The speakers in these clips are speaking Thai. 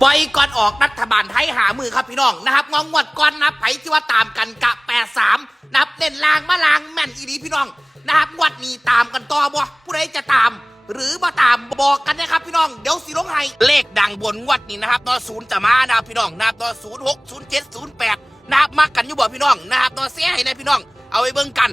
ไปก่อนออกรัฐบาลไทยหามือครับพี่น้องนะครับงองวดก่อนนับไผที่ว่าตามกันกะแปดสามนับเล่นลางมาลางแม่นอีดีพี่น้องนะครับงวดนี้ตามกันต่อบ่ผู้ใดจะตาม หรือบ่ตามบอกกันนะครับพี่น้องเดี๋ยวสิลงให้เลขดังบนงวดนี้นะครับนอศูนย์จะมานะครับพี่น้องนะครับนอศูนย์หกศูนย์เจ็ดศูนย์แปดนะครับมากันอยู่บ่พี่น้องนะครับนอเสียให้นะพี่น้อง เอาไปเบิ่งกัน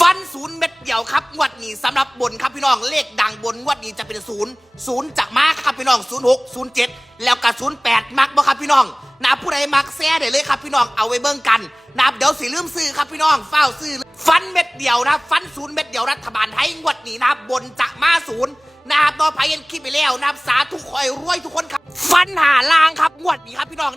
ฟันศูนย์เม็ดเดียวครับงวดนี้สำหรับบนครับพี่น้องเลขดังบนงวดนี้จะเป็นศูนย์ศูนย์จากมาครับพี่น้องศูนย์หกศูนย์เจ็ดแล้วก็ศูนย์แปดมักบ่ครับพี่น้องนะผู้ใดมักแซ่ได้เลยครับพี่น้องเอาไว้เบิ่งกันนะเดี๋ยวสิลืมซื้อครับพี่น้องเฝ้าซื้อฟันเม็ดเดียวนะฟันศูนย์เม็ดเดียวรัฐบาลไทยงวดนี้นะบนจะมาศูนย์นะครับต่อไปยันคิดไปแล้วนะครับสาธุคอยรวยทุกคนครับ ฟันหาลางครับงวดนี้ครับพี่น้อง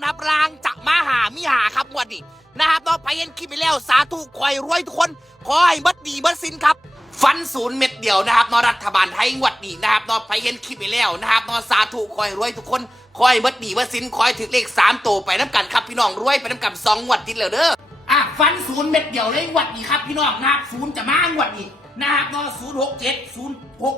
นะครับลางจะมาหามิหาครับงวดนี้ นะครับต่อไปเย็นคลิปไปแล้วสาธุคอยรวยทุกคนขอให้บัดดีบัดสินครับฟันศูนย์เม็ดเดียวนะครับนอรัฐบาลไทยงวดนี้นะครับนอไปเย็นคลิปไปแล้วนะครับนอสาธุคอยรวยทุกคนคอยบัดดีบัดสินคอยถึงเลขสามตัวไปน้ำกันครับพี่น้องรวยไปน้ำกันสองงวดติดแล้วเด้ออะฟันศูนย์เม็ดเดียวเลยงวดนี้ครับพี่น้องนะครับศูนย์จะมางวดนี้นะครับนอศูนย์หกเจ็ดศูนย์หก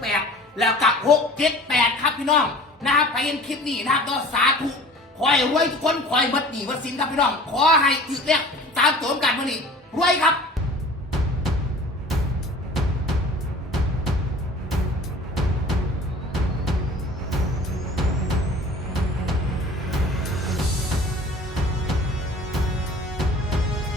แปดแล้วกับหกเจ็ดแปดครับพี่น้องนะครับไปเย็นคลิปนี้นะครับนอสาธุขอให้รวยทุกคนขอให้บัดดีบัดสินครับพี่น้องขอให้ถึกเรียกตามตัว